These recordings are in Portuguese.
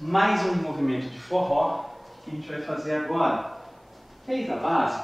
mais um movimento de forró que a gente vai fazer agora. Fez a base?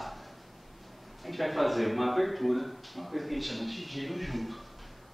A gente vai fazer uma abertura, uma coisa que a gente chama de giro junto.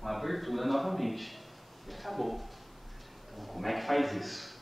Uma abertura novamente. E acabou. Então, como é que faz isso?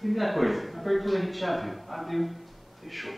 Primeira coisa, abertura a gente já viu. Abriu, fechou.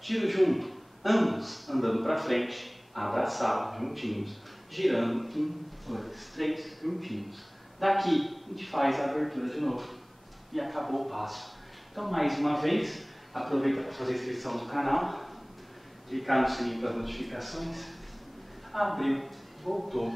Giro junto, ambos andando para frente, abraçados, juntinhos, girando um, dois, três, juntinhos. Daqui a gente faz a abertura de novo e acabou o passo. Então, mais uma vez, aproveita para fazer a inscrição no canal, clicar no sininho para notificações, abriu, voltou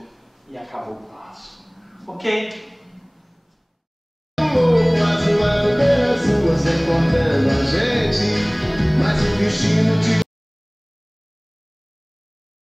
e acabou o passo. Ok? A gente, mas o destino te